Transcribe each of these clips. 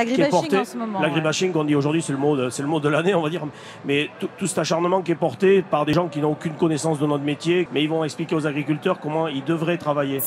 L'agribashing en ce moment. ouais. L'agribashing qu'on dit aujourd'hui, c'est le mot, de- c'est le mot de l'année, on va dire. Mais tout, tout cet acharnement qui est porté par des gens qui n'ont aucune connaissance de notre métier, mais ils vont expliquer aux agriculteurs comment ils devraient travailler.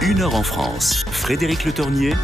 Une heure en France. Frédéric Le Tornier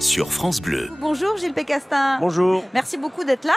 sur France Bleu. Bonjour Gilles Pécastin. Bonjour. Merci beaucoup d'être là.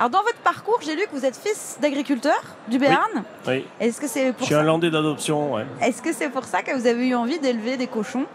Alors dans votre parcours, j'ai lu que vous êtes fils d'agriculteur du Béarn. Oui, Est-ce que c'est je pour suis ça un landais d'adoption. ouais. Est-ce que c'est pour ça que vous avez eu envie d'élever des cochons?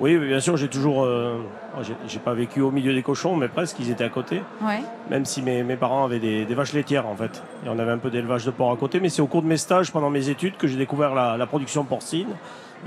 Oui, bien sûr, j'ai toujours. euh, j'ai- j'ai pas vécu au milieu des cochons, mais presque, ils étaient à côté. Ouais. Même si mes, mes parents avaient des, des vaches laitières, en fait. Et on avait un peu d'élevage de porc à côté. Mais c'est au cours de mes stages, pendant mes études, que j'ai découvert la, la production porcine.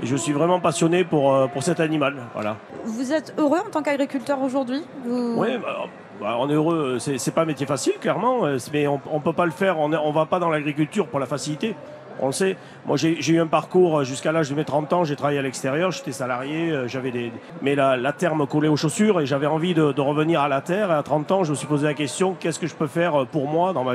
Et je suis vraiment passionné pour, euh, pour cet animal. Voilà. Vous êtes heureux en tant qu'agriculteur aujourd'hui? Vous- Oui, bah, bah, on est heureux. C'est c'est pas un métier facile, clairement. euh, Mais on, on peut pas le faire. On, on va pas dans l'agriculture pour la facilité. On le sait. Moi, j'ai eu un parcours euh, jusqu'à l'âge de mes 30 ans. J'ai travaillé à l'extérieur. J'étais salarié. euh, J'avais des. Mais la, terre me collait aux chaussures et j'avais envie de, revenir à la terre. Et à 30 ans, je me suis posé la question qu'est-ce que je peux faire euh, pour moi dans ma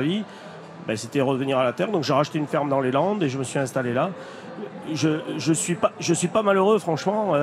vie? Ben, C'était revenir à la terre. Donc, j'ai racheté une ferme dans les Landes et je me suis installé là. Je, je suis pas malheureux, franchement.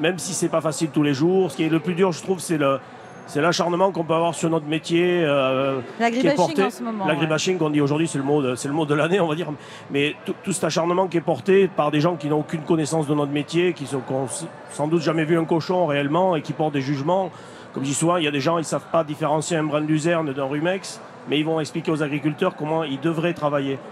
même si c'est pas facile tous les jours. Ce qui est le plus dur, je trouve, c'est le c'est l'acharnement qu'on peut avoir sur notre métier. euh, qui est porté. en ce moment. ouais. L'agribashing qu'on dit aujourd'hui, c'est le mot, de- c'est le mot de l'année, on va dire. Mais tout, cet acharnement qui est porté par des gens qui n'ont aucune connaissance de notre métier, qui sont qui ont sans doute jamais vu un cochon réellement et qui portent des jugements. Comme je dis souvent, il y a des gens, ils savent pas différencier un brin de luzerne d'un rumex, mais ils vont expliquer aux agriculteurs comment ils devraient travailler.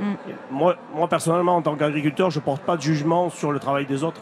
Mm. Moi, moi, personnellement, en tant qu'agriculteur, je porte pas de jugement sur le travail des autres.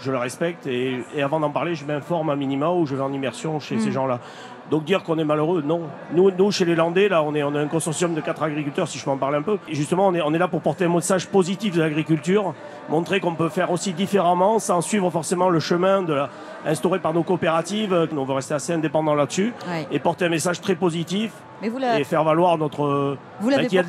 Je le respecte et, et avant d'en parler, je m'informe à minima ou je vais en immersion chez ces gens-là. Donc dire qu'on est malheureux, non. Nous, nous chez les Landais, là, on est, on a un consortium de quatre agriculteurs, si je peux en parler un peu. Et justement, on est, on est là pour porter un message positif de l'agriculture, montrer qu'on peut faire aussi différemment, sans suivre forcément le chemin de la, instauré par nos coopératives. On veut rester assez indépendant là-dessus Ouais. et porter un message très positif Mais vous l'avez et faire valoir notre vous bah, l'avez qu'il y a de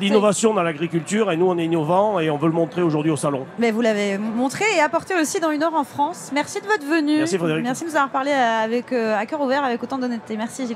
l'innovation dans l'agriculture et nous on est innovants et on veut le montrer aujourd'hui au salon. Mais vous l'avez montré et apporté aussi dans une heure en France. Merci de votre venue. Merci, Frédéric. Merci de nous avoir parlé avec, euh, à cœur ouvert avec autant d'honnêteté. Merci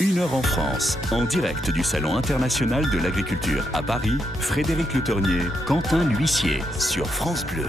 Une heure en France. En direct du Salon international de l'agriculture à Paris. Frédéric Le Tornier, Quentin L'Huissier sur France Bleu.